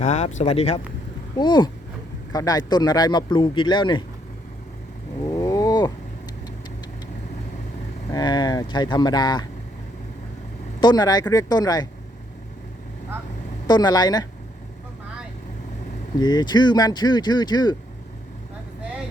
ครับ สวัสดีครับอู้เขาได้ต้นอะไรมาปลูกอีกแล้วนี่ โอ้อ่าใช่ธรรมดา ต้นอะไรเขาเรียกต้นอะไรครับต้นอะไรนะ ต้นไม้ เย่ชื่อมันชื่อชื่อชื่อไม้กระเซง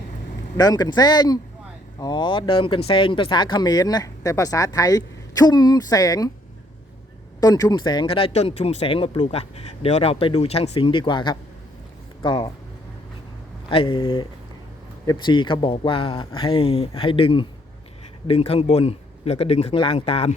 เดิมกันแซงด้วยอ๋อ เดิมกันแซงภาษาเขมรนะ แต่ภาษาไทยชุ่มแสง ต้นชุมแสงเขาได้ต้นชุมแสงมาปลูกอะ เดี๋ยวเราไปดูช่างสิงดีกว่าครับ ก็ไอเอฟซีเขาบอกว่าให้ให้ดึงดึงข้างบนแล้วก็ดึงข้างล่างตาม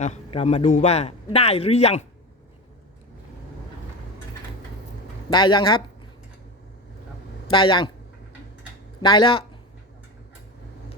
อะเรามาดูว่าได้หรือยัง ได้ยังครับ ได้ยัง ได้แล้ว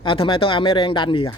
เอาทำไมต้องเอาไม่แรงดันอีกอะ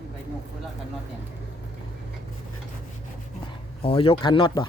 นี่ไปยกเวลากันน็อตเนี่ย อ๋อยกคันน็อตป่ะ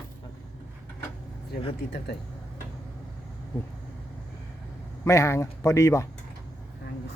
เสียบตีตั้งแต่ไม่ห่างอะพอดีป่ะทางอยู่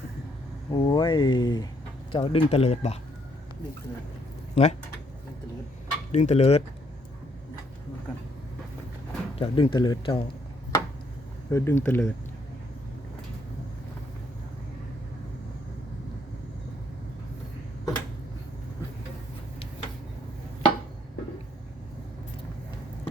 โอ้ยเจ้าดึงเตลิดป่ะดึงเตือนนะดึงเตือนดึงเตลิดมากันเจ้าดึงเตลิดเจ้าเออดึงเตลิด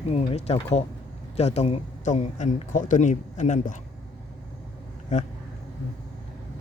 โอ้ยเจ้าเคาะเจ้าต้องต้องอันเคาะตัวนี้อันนั้นป่ะฮะ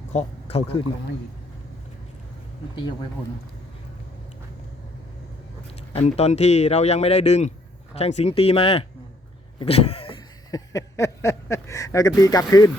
เคาะเข้าขึ้นลงมาอีกมันตีออกไปผลอันตอนที่เรายังไม่ได้ดึง ช่างสิงตีมา แล้วก็ตีกลับคืน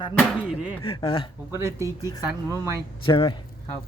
สันมันบีดิอะผมก็เลยตีจิกสันของมันใหม่ใช่ไหมครับ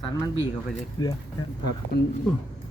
สันมันบีเข้าไปเลยเดี๋ยวครับมัน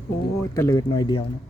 โอ้ยตะเลิดหน่อยเดียวเนอ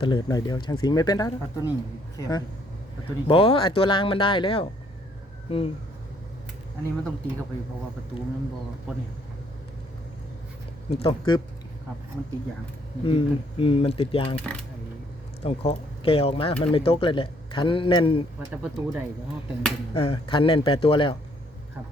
ะตะเลิดหน่อยเดียวช่างสิงไม่เป็นไรหรอก เอาตัวนี้เสียบฮะ เอาตัวนี้บอไอตัวรางมันได้แล้ว อืมอันนี้มันต้องตีเข้าไปเพราะว่าประตูมันบ่ปนเนี่ยมันต้องกึบครับ มันติดอย่างมันอืติดมขึ้นอืมมันติดยาง ไอ้ต้องเคาะแกะออกมา มันไม่ตกเลยแหละคันแน่นว่าแต่ประตูใดเดี๋ยวเราแต่งเป็นเออคันแน่นแปดตัวแล้ว ครับ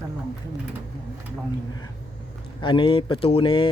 จะลองขึ้นลองนี้อันนี้ประตูนี้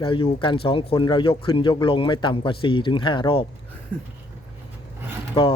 เราอยู่กันสองคนเรายกขึ้นยกลงไม่ต่ำกว่าสี่ถึงห้ารอบ ก็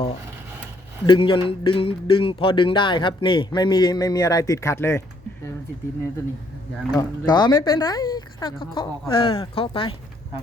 ดึงยนดึงดึงพอดึงได้ครับ นี่ ไม่มีไม่มีอะไรติดขัดเลยแต่มันสิติดในตัวนี้อย่างก็มันเลยก็ไม่เป็นไรก็เดี๋ยวเคาะเขาเคาะเออเคาะไปครับ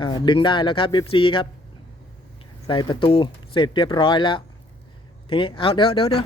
อ่าดึงได้แล้วครับ FC ครับ ใส่ประตูเสร็จเรียบร้อยแล้ว ทีนี้เอาเดี๋ยวเดี๋ยวเดี๋ยว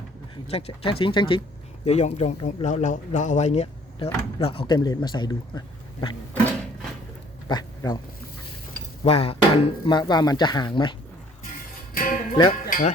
ช่างช่างสิงช่างสิงเดี๋ยวยองยองยองเราเราเราเอาไว้เงี้ยแล้วเราเอาแกมเลนมาใส่ดูอะไป ไปเราว่ามันมาว่ามันจะห่างไหมแล้วฮะ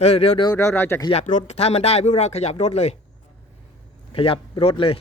เออเดี๋ยวเดี๋ยวเราเราจะขยับรถถ้ามันได้ปุ๊บเราขยับรถเลย ขยับรถเลย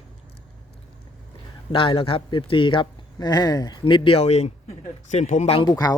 ได้แล้วครับ FC ครับแหมนิดเดียวเอง เส้นผมบังภูเขา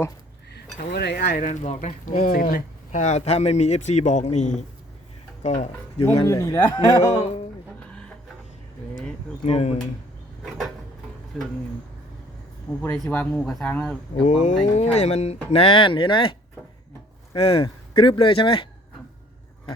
เขาก็ได้ไอ้นั่นบอกนะเออเสร็จเลยถ้าถ้าไม่มี FC บอกนี่ ก็อยู่งั้นเลยงงอยู่นี่แล้วเออเอ๊ะเออคือ งูผู้ใดสิว่างูกับช้างแล้วโอ้ยมันนานเห็นไหมเออกรึบเลยใช่ไหมอะ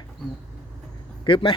กรึบไหม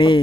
นี่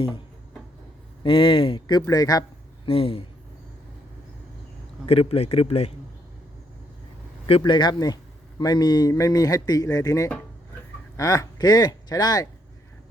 นี่กรึบเลยครับ นี่กรึบเลยกรึบเลยกรึบเลยครับนี่ ไม่มีไม่มีให้ติเลยทีนี้อะโอเคใช้ได้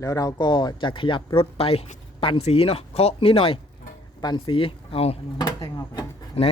แล้วเราก็จะขยับรถไปปั่นสีเนาะเคาะนิดหน่อย ปั่นสีเอาอันนี้ให้แต่งเอาไปอันไหน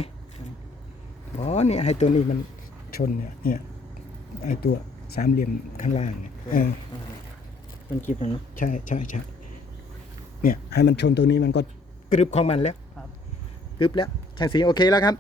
อ๋อเนี่ยให้ตัวนี้มันชนเนี่ยเนี่ยไอตัวสามเหลี่ยมข้างล่างเนี่ยเออเป็นคลิปเนาะใช่ใช่ใช่เนี่ย ให้มันชนตัวนี้มันก็กรึบของมันแล้วครับกรึบแล้วช่างสีโอเคแล้วครับ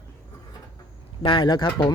ได้แล้วครับผม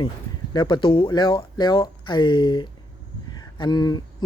นี่ แล้วประตูแล้วแล้วไออัน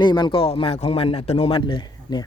นี่มันก็มาของมันอัตโนมัติเลย เนี่ย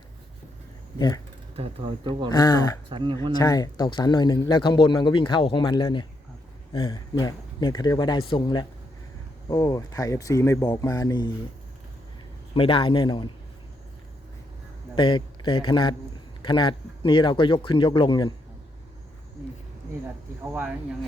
เนี่ย แต่ถอยตัวก่อนอ่า สันอย่างว่านั้น ใช่ตอกสันหน่อยหนึ่งแล้วข้างบนมันก็วิ่งเข้าของมันแล้วเนี่ยครับ เออเนี่ยเนี่ยเขาเรียกว่าได้ทรงแล้ว โอ้ถ่ายเอฟซีไม่บอกมานี่ ไม่ได้แน่นอน แต่แต่ขนาดขนาดนี้เราก็ยกขึ้นยกลงกันนี่นี่แหละที่เขาว่ายังไง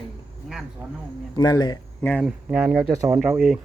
งานสอนห้องเนี่ยนั่นแหละ งานงานเขาจะสอนเราเอง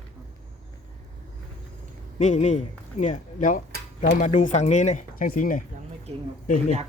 นี่นี่เนี่ย แล้วเรามาดูฝั่งนี้เนี่ยช่างสิงห์เนี่ยยังไม่ เก่งหรอกนี่นี่ อยาก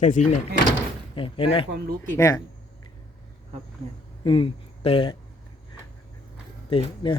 ช่างสิงห์เนี่ยให้เนี่ยเห็นไหมด้ความรู้เก่งเนี่ย ครับเนี่ยอืม แต่แต่เนี่ย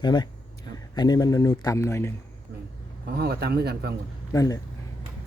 เห็นไหมครับอันนี้มันนูต่ำหน่อยหนึ่งแม่นของห้องก็ตามมือกันฟังหมดนั่นแหละ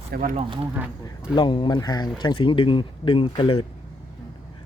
แต่ว่าลองห้องห่างกว่าล่องมันห่างช่างสิงดึงดึงตะเลิด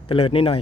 ตะเลิดนิดหน่อย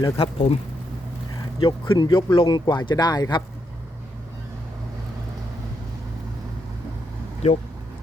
แล้วครับ ผม ยกขึ้นยกลงกว่าจะได้ครับ ยก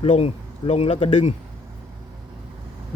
ลงลงแล้วก็ดึง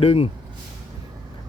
ดึง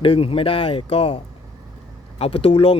ดึงไม่ได้ก็เอาประตูลง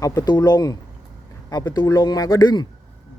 เอาประตูลง เอาประตูลงมาก็ดึง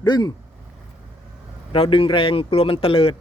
ดึง เราดึงแรงกลัวมันเตลิด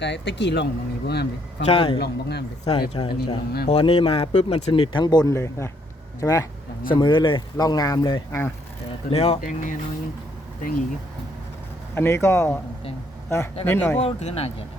ไกลตะกี้ลองมองนี่บ่งามเลยฟังใช่ ลองบ่งามเลยใช่ใช่อันนี้ใช่ลองงาม พอนี่มาปุ๊บมันสนิททั้งบนเลยนะใช่ไหมเสมอเลยล่องงามเลยอะต่าตัวแล้ว แต่งแน่นอนนึงแต่งอีกอยู่อันนี้ก็แต่งอะแต่นิดหน่อยก็ถือหน้าเกียรติ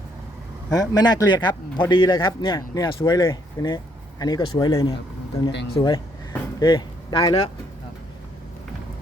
ฮะไม่น่าเกลียดครับ อืมพอดีเลยครับเนี่ยเนี่ยสวยเลยทีนี้ อันนี้ก็สวยเลยเนี่ยครับตรงเนี้ยแต่งสวยเอ้ได้แล้วครับ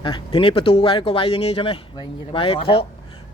อะทีนี้ประตูไว้ก็ไว้อย่างงี้ใช่ไหมไว้อย่างนี้แล้วก็ไว้ขอเคาะ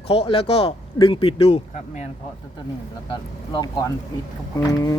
เคาะแล้วก็ดึงปิดดูครับแมนเคาะตัวนี้แล้วก็ลองก่อนปิดครับอืม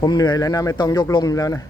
ผมเหนื่อยแล้วนะ ไม่ต้องยกลงแล้วนะ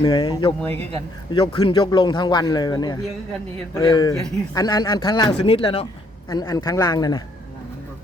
เหนื่อยผมยก็กเมื่อยคือกัน ยกขึ้นยกลงทั้งวันเลยวันเนี้ยผมก็เพลียคือกันนี่เห็นบ่เอได้อเกียรติอันอันอันข้างล่างสนิทแล้วเนาะอันอันข้างล่างนั่นนะ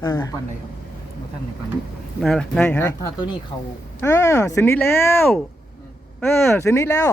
อ่าบ่ปานใดครับบ่ทันได้ปานใดนั่นล่ะนี่ฮะถ้าตัวนี้เขาอ่าสนิทแล้ว เออสนิทแล้ว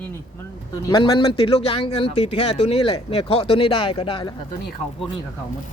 นี่นี่มันตัวนี้มันมันมันติดลูกยางมันติดแค่ตัวนี้แหละเนี่ยเคาะตัวนี้ได้ก็ได้แล้วแต่ตัวนี้เขาพวกนี้กับเขาหมด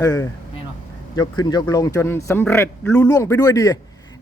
เออแน่นอนยกขึ้นยกลงจนสำเร็จลุล่วงไปด้วยดี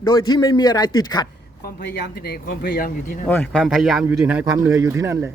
โดยที่ไม่มีอะไรติดขัด ความพยายามที่ไหนความพยายามอยู่ที่นั่นโอ้ยความพยายามอยู่ที่ไหนความเหนื่อยอยู่ที่นั่นเลย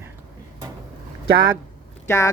จากจาก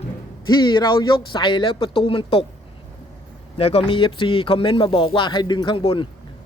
ที่เรายกใส่แล้วประตูมันตก แล้วก็มี FC คอมเมนต์มาบอกว่าให้ดึงข้างบน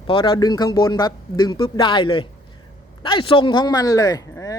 พอเราดึงข้างบนครับดึงปุ๊บได้เลย ได้ทรงของมันเลยเอ้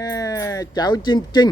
ยแจ๋วจริง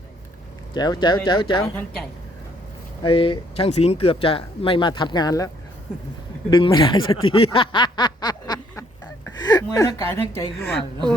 ๆแจ๋วแจ๋วแจ๋วแจ๋วทั้งใจไอ้ช่างสิงห์เกือบจะไม่มาทำงานแล้ว ดึงไม่ได้สักทีมวยทั้งกายทั้งใจคือว่าโอ้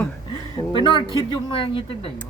โอ้ไปนอนคิดอยู่มาอย่างนี้ตั้งแต่อยู่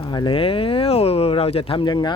ตายแล้วเราจะทำยังไง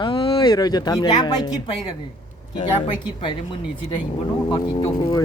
เราจะทำคิดยังยาไงไปคิดไปกันนี่คิดยาไปคิดไปในมื้อนี้สิได้อีกบ่เนาะขอจิจมโอ้ย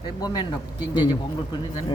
แต่บ่แม่นดอกจริงใจเจ้าของรถเพิ่นคือกันเอ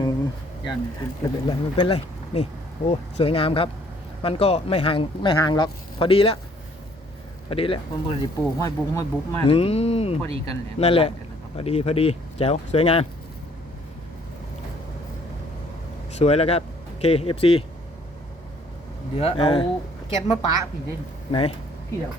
อย่านเป็นไม่เป็นไรไม่เป็นไร นี่โอ้สวยงามครับ มันก็ไม่ห่างไม่ห่างหรอก พอดีแล้วพอดีแล้วเพิ่นบ่ได้ปลูกห้อยบุ้งห้อยบุ๊บมากอืมพอดีกันแหละนั่นแหละครับพอดีพอดีแจ๋วสวยงาม สวยแล้วครับโอเค FC เดี๋ยวเอเอาอแก๊สมาปะพี่เด้นไหนพี่เดี๋ยว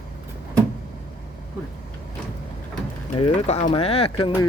เออก็เอามาเครื่องมือ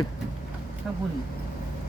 ถ้าพุ่น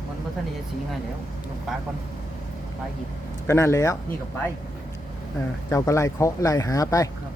มันบ่ทันได้จะสีง่ายแล้วลงปลาก่อนปลาอีก ก็นั่นแล้วนี่ก็ไป อ่าเจ้าก็ไล่เคาะไล่หาไปครับ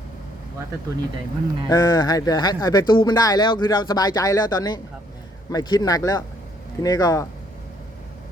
ว่าแต่ตัวนี้ได้มันง่ายเออให้แต่ให้ไอ้ประตูมันได้แล้วคือเราสบายใจแล้วตอนนี้ ครับเนี่ยไม่คิดหนักแล้ว ทีนี้ก็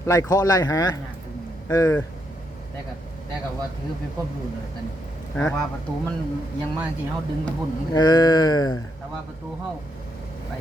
ไล่เคาะไล่หา ยากตรงนี้เออ แต่ก็แต่ก็ว่าถือเป็นความรู้เลยตอนนี้ฮะเพราะว่าประตูมันยังมากที่เฮาดึงไปบุ่นมันก็เออ แต่ว่าประตูเฮาไป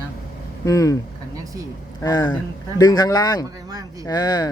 ยังอืม ขันยังสี่อ่าเฮาดึงข้างล่าง มันก็มากที่เออ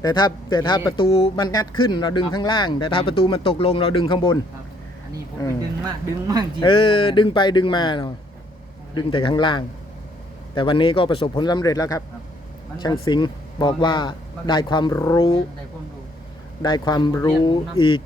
แต่ถ้าแต่ถ้าประตูมันงัดขึ้นเราดึงข้างล่าง แต่ถ้าประตูมันตกลงเราดึงข้างบน ครับ อันนี้ผมเอไปอดึงมากดึงมากจริงเออ ดึงไปดึงมาเนาะดึงแต่ข้างล่าง แต่วันนี้ก็ประสบผลสำเร็จแล้วครับครับ มันช่างสิงห์บอกว่าได้ความรู้ ได้ความรู้ได้ความรู้อีก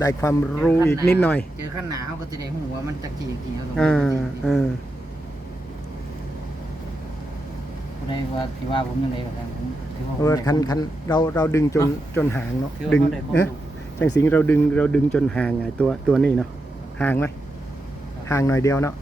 ได้ความรู้อีกนิดหน่อย เจอขั้นหนาเขาก็จะได้หูว่ามันจะกี่กี่เขาตรงเอนี้อเออ ผู้ใดว่าพี่ว่าผมยังไงแบบนั้นผมถือว่าผมเออได้คันคันเราเราดึงจนจนห่างเนาะถือว่าดึงเขาได้ความเอ๊ะรู้ช่างสิงห์เราดึงเราดึงจนห่างไงตัวตัวนี้เนาะห่างไหมห่างหน่อยเดียวเนาะ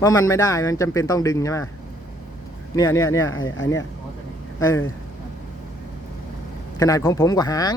ว่ามันไม่ได้มันจำเป็นต้องดึงใช่ไหมเนี่ยเนี่ยเนี่ยไอ้ไอ้เนี่ย โอ้ตัวนี้เออ ขนาดของผมก็ห่าง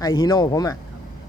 ไอฮีโน่ผมอะ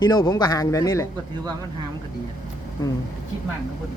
ฮีโน่ผมก็ห่างแบบนี้แหละผมก็ถือว่ามันหามนก็ดีอะอืม คิดมากนะคน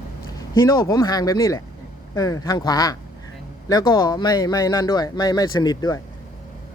ฮีโน่ผมห่างแบบนี้แหละ เออ ทางขวา แล้วก็ไม่ไม่นั่นด้วย ไม่ไม่สนิทด้วย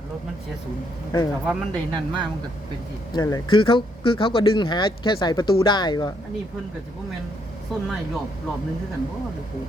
รถมันเสียศูนย์เออ แต่ว่ามันได้นั่นมากมันก็เป็นที่นั่นแหละคือเขาคือเขาก็ดึงหาแค่ใส่ประตูได้ก็อันนี้เพิ่นก็สิบ่แม่นส้นไม้รอบรอบหนึงคือกันบ่หรือปู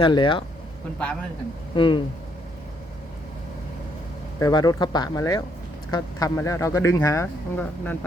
นั่นแล้ว เพิ่นปามาคือกันอืมแต่ว่ารถเขาปะมาแล้วขเขาทำมาแล้ว เราก็ดึงหามันก็นั่นไป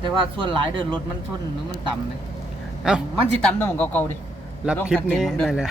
แต่ว่าส่วนหลายเดินรถมันชนหรือมันต่ำเลยเอ้า มันสิต่ำแต่ของเก่าๆดิ รับคลิปนี้ต้องสังเกตมันด้วยนั่นแหละ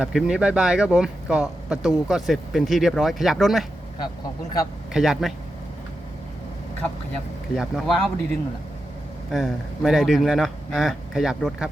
รับคลิปนี้บายบายครับผม ก็ประตูก็เสร็จเป็นที่เรียบร้อย ขยับรถไหมครับ ขอบคุณครับ ขยับไหมครับขยับขยับเพเนาะราะว่าเขาบดีดึงหมดละเออไม่ได้ดึงแล้วเนาะอะขยับรถครับ